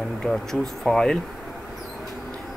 and choose file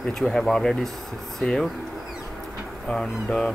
which you have already saved and uh,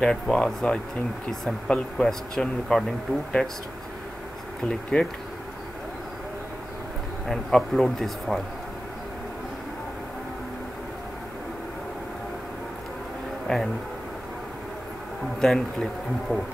that was I think a simple question according to text click it and upload this file. And then click import.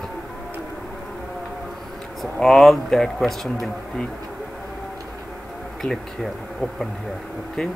So all that question will be click here open here okay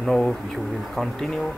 no you will continue.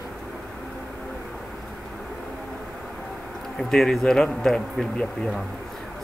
If there is error that will be appear on.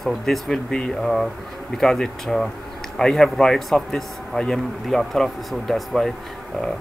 So this will be uh, because it uh, I have rights of this. I am the author of this so that's why uh,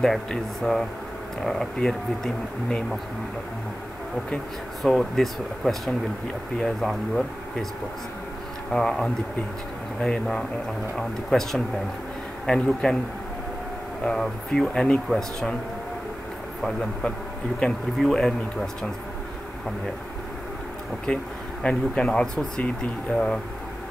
that is uh, uh, appear within name of okay? So this question will be appears on your facebooks uh, on the page in, on the question bank. And you can uh, view any question. For example you can preview any questions from here. Okay? And you can also see the uh,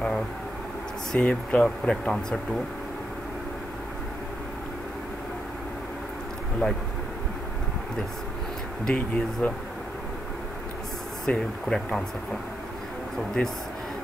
uh, saved uh, correct answer too. Like this. D is uh, saved correct answer from. So this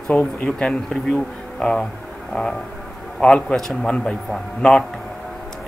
so you can preview uh, all question one by one not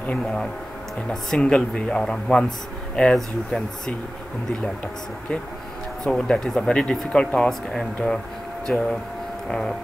in a, in a single way or once as you can see in the latex okay? So that is a very difficult task and uh, uh,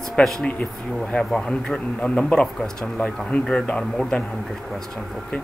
especially if you have a hundred a number of questions like a hundred or more than hundred questions okay?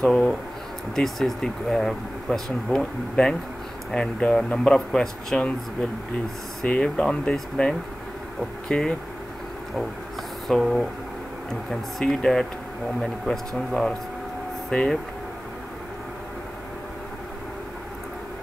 So this is the uh, question bank and uh, number of questions will be saved on this bank okay? Oh, so you can see that how many questions are saved?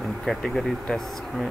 In category test me.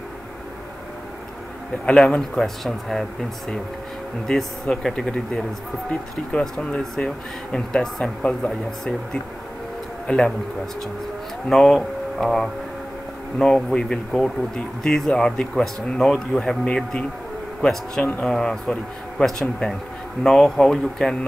11 questions have been saved. In this uh, category there is 53 questions is saved. In test samples i have saved the 11 questions. Now uh, now we will go to the these are the question now you have made the question uh, sorry question bank. Now how you can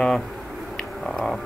uh,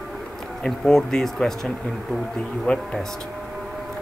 import these question into the your test.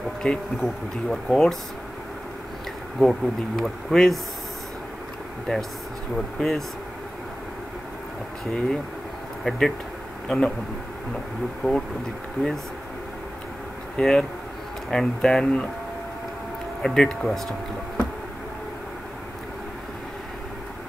Okay go to the your course go to the your quiz that's your quiz. Okay edit no no no you go to the quiz here and then edit question.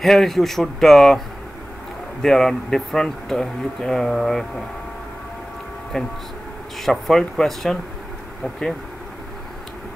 Here you should uh, there are different uh, you uh, can shuffled question okay?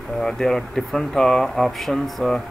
Uh, there are different uh, options uh,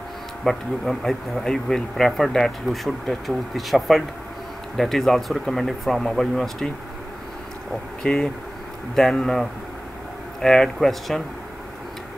but you, um, I, I will prefer that you should choose the shuffled. That is also recommended from our university. Okay then add question.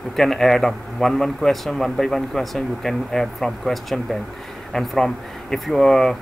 You can add a one one question one by one question. You can add from question bank. And from if you are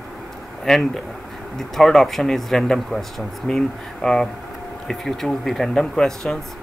and the third option is random questions. Mean uh, if you choose the random questions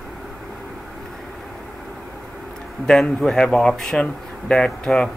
then you have option that uh,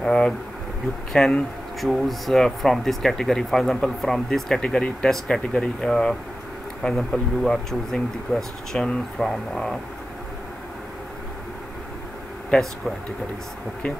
uh, you can choose uh, from this category. For example from this category test category uh, for example you are choosing the question from uh, test categories okay?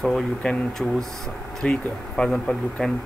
So you can choose three for example you can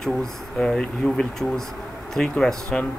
choose uh, you will choose three question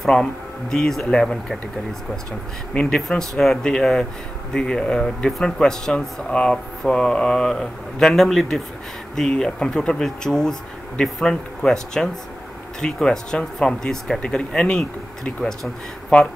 from these 11 categories questions. Mean different uh, the uh, the uh, different questions of uh, uh, randomly diff the computer will choose different questions three questions from this category any three questions for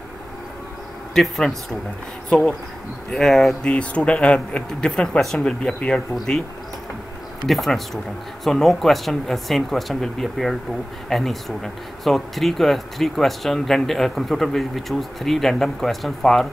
different student. So uh, the student different question will be appear to the different student. So no question uh, same question will be appeared to any student. So three uh, three question then uh, computer will, will choose three random questions for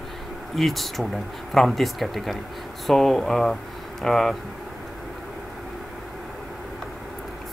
each student from this category. So uh, uh,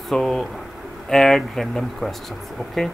so add random questions okay?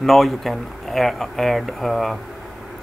Now you can add uh,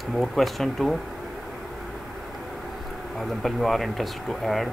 more question to for example you are interested to add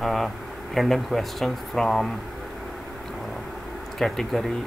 uh, random questions from uh, category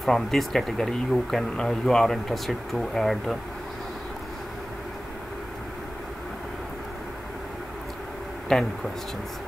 from this category you can uh, you are interested to add. Uh, ten questions.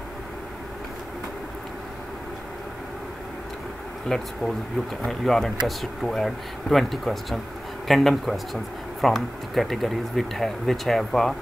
Let's suppose you can, uh, you are interested to add 20 questions random questions from the categories which have which have uh,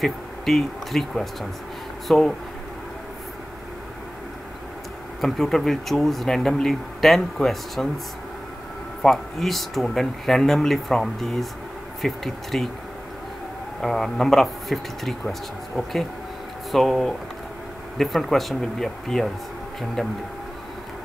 53 questions. So computer will choose randomly 10 questions for each student randomly from these 53 uh, number of 53 questions okay? So different question will be appears randomly.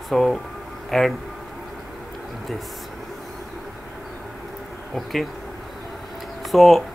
So add this okay so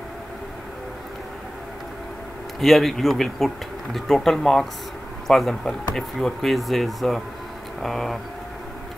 here you will put the total marks. For example if your quiz is uh, uh,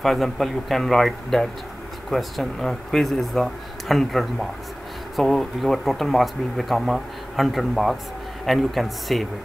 for example you can write that the question uh, quiz is the 100 marks. So your total marks will become a 100 marks and you can save it.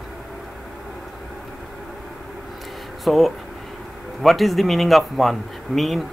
So what is the meaning of one? Mean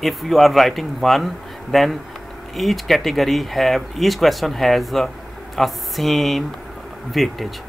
if you are writing one then each category have each question has a, a same weightage.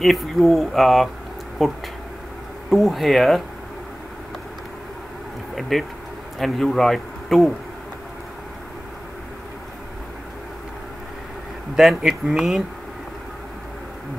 If you uh, put 2 here edit and you write 2 then it mean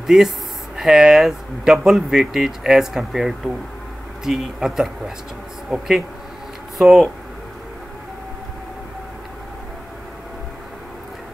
this has double weightage as compared to the other questions okay? So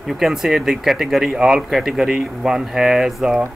you can say the category all category one has a,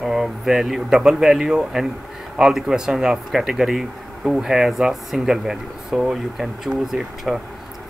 a value double value and all the questions of category 2 has a single value. So you can choose it uh,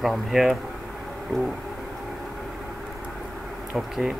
from here to okay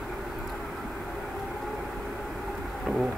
to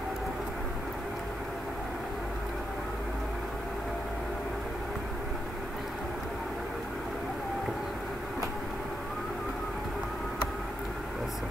Yes, sir.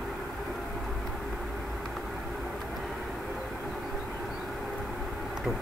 Two.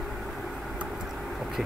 okay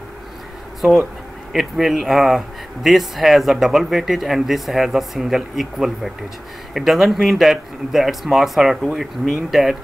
so it will uh, this has a double weightage and this has a single equal weightage. It doesn't mean that that marks are two. It means that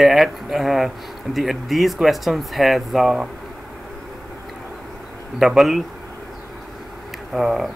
that uh, the, these questions has a double uh,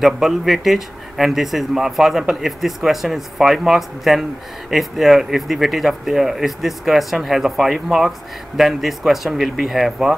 double weightage. And this is for example if this question is 5 marks then if the if the weightage of the if this question has a 5 marks then this question will be have a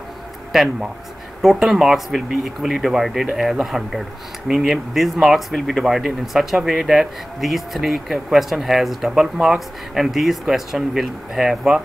10 marks total marks will be equally divided as a 100 meaning these marks will be divided in such a way that these three question has double marks and these question will have a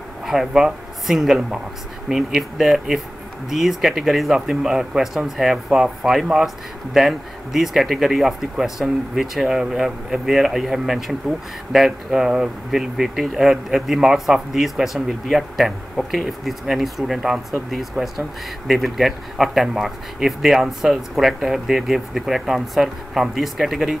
have a single marks. Mean if the if these categories of the uh, questions have uh, five marks then these category of the question which uh, uh, where i have mentioned two that uh, will uh, the marks of these question will be a 10 okay? If this any student answer these questions they will get a 10 marks. If they answer correct they give the correct answer from this category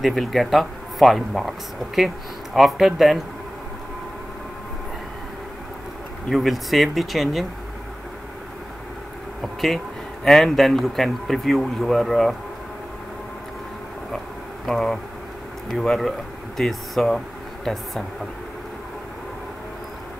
they will get a 5 marks okay? After then you will save the changing okay? And then you can preview your uh, uh, uh, your this test sample.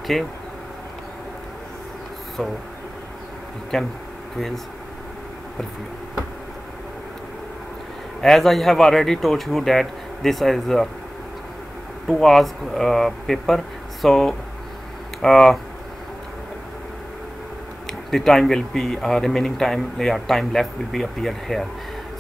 Okay? So you can quiz preview. As I have already told you that this is a two hours uh, paper so uh, the time will be uh, remaining time yeah, time left will be appeared here.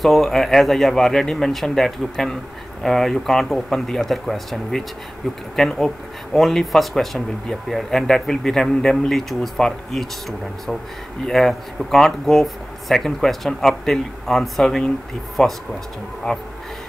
So uh, as i have already mentioned that you can uh, you can't open the other question which you can op- only first question will be appeared and that will be randomly choose for each student. So uh, you can't go second question up till answering the first question.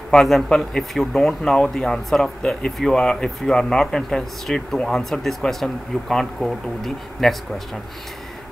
For example if you don't know the answer of the if you are if you are not interested to answer this question you can't go to the next question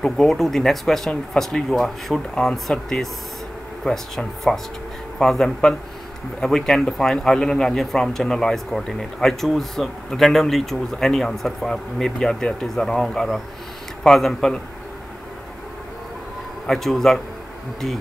to go to the next question firstly you should answer this question first. For example we can define island and Lagrangian from generalized coordinate. I choose uh, randomly choose any answer for maybe uh, that is a wrong or a, for example I choose a D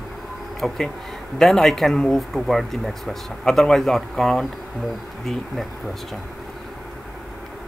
okay? Then I can move toward the next question. Otherwise I can't move the next question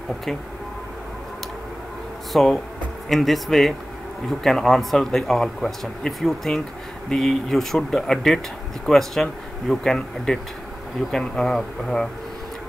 okay? So in this way you can answer the all question. If you think the you should edit the question you can edit you can uh, uh,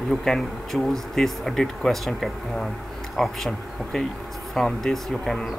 you can choose this edit question uh, option okay? From this you can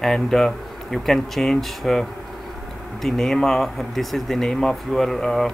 and uh, you can change the name uh, this is the name of your uh,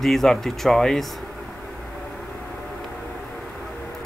these are the choice.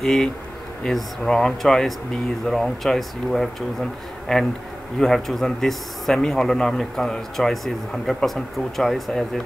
A is wrong choice b is the wrong choice you have chosen and you have chosen this semi holonomic uh, choice is 100% true choice as if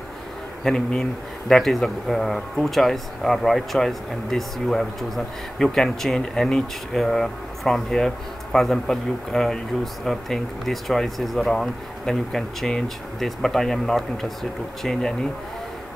any mean that is a uh, true choice or right choice and this you have chosen. You can change any ch- uh, from here. For example you uh, use uh, think this choice is wrong then you can change this but i am not interested to change any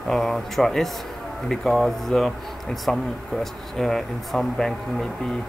uh, choice because uh, in some quest- uh, in some bank maybe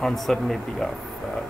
answer maybe uh, uh,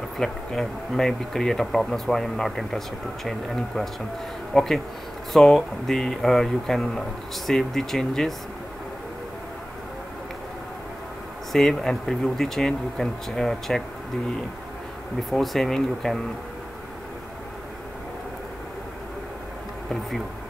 reflect uh, maybe create a problem so i am not interested to change any question. Okay so the uh, you can save the changes. Save and preview the change. You can ch- uh, check the before saving you can preview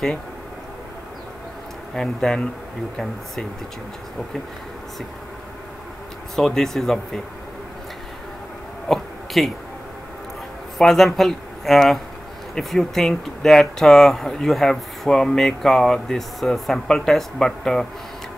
okay? And then you can save the changes okay? See. So this is a way. Okay. For example uh, if you think that uh, you have uh, make uh, this uh, sample test but uh,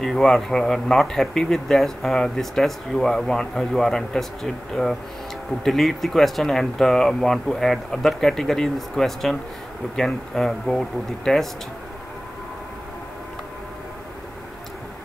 you are not happy with this this test you are want you are interested to delete the question and want to add other category in this question you can uh, go to the test.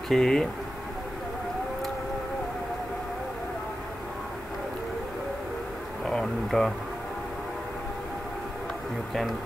Okay. And uh, you can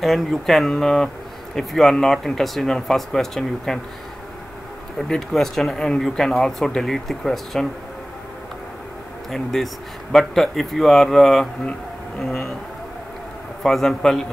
and you can uh, if you are not interested in the first question you can edit question and you can also delete the question in this. But uh, if you are uh, mm, for example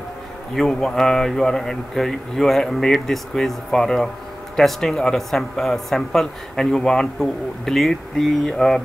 you uh, you are uh, you have made this quiz for testing or a sam- sample and you want to delete the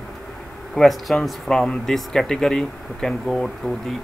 questions from this category you can go to the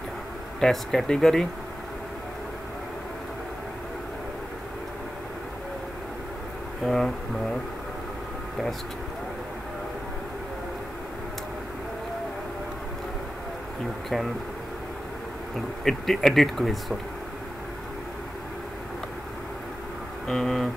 test category. Uh, no test you can edit, edit quiz sorry. Mm,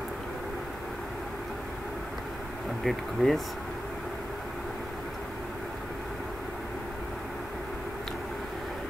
edit quiz.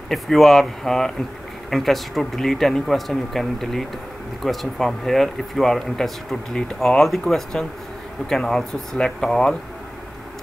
If you are uh, in- interested to delete any question you can delete the question from here. If you are interested to delete all the questions you can also select all.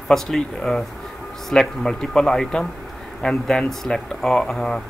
Firstly uh, select multiple item and then select all, uh,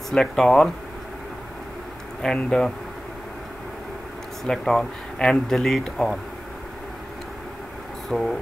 select all and uh, select all and delete all. So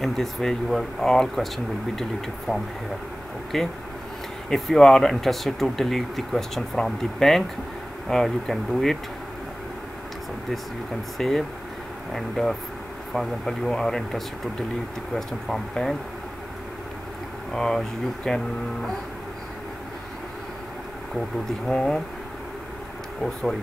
in this way your all question will be deleted from here okay? If you are interested to delete the question from the bank uh, you can do it. So this you can save and uh, for example you are interested to delete the question from bank uh, you can go to the home. Oh sorry.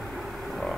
Uh,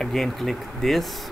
again click this.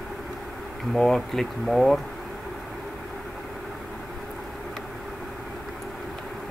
More click more.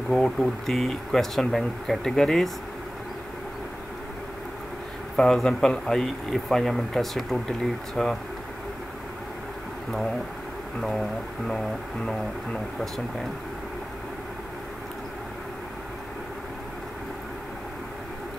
Go to the question bank categories. For example i if i am interested to delete uh, no no no no no question bank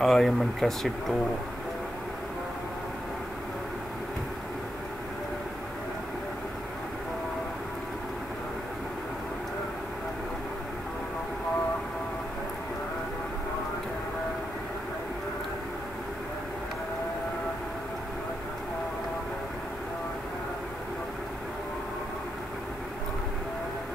i am interested to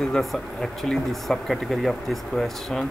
this is the actually the subcategory of this question.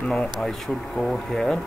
Now i should go here.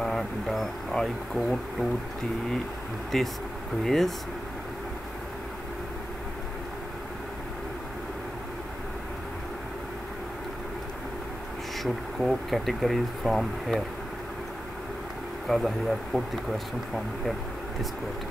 And uh, i go to the this quiz. Should go categories from here. Because I have put the question from here this category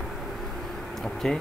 okay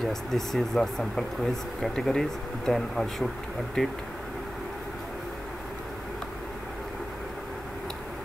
yes this is the sample quiz categories. Then I should edit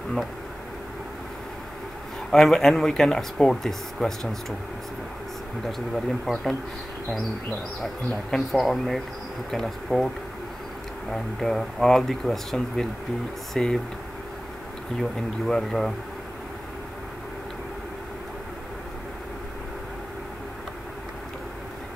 no. And, we can export these questions too. That is very important. And uh, in Aiken format you can export. And uh, all the questions will be saved you in your uh,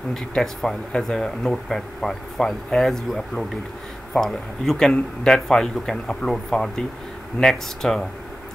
the text file as a notepad file as you uploaded for you can that file you can upload for the next uh,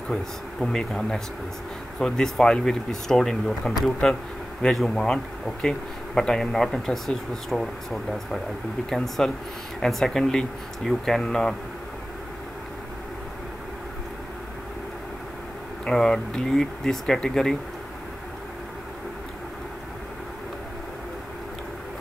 quiz to make a next quiz. So this file will be stored in your computer where you want okay? But i am not interested to store so that's why i will be cancel and secondly you can uh, uh, delete this category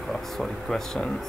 uh, sorry questions.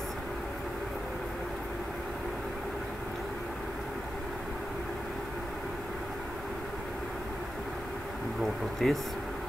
Go to this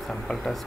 sample test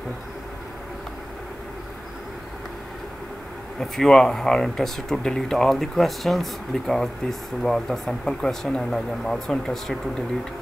if you are, are, interested to delete all the questions because this was the sample question and I am also interested to delete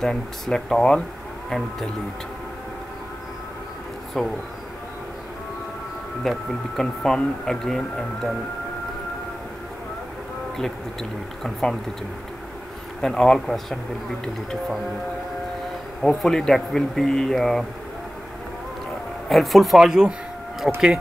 then select all and delete. So that will be confirmed again and then click the delete confirm the delete. Then all question will be deleted from you. Hopefully that will be uh, helpful for you. Okay?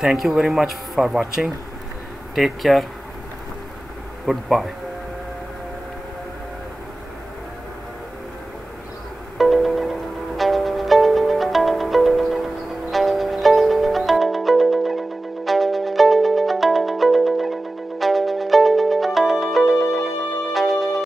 Thank you very much for watching. Take care. Goodbye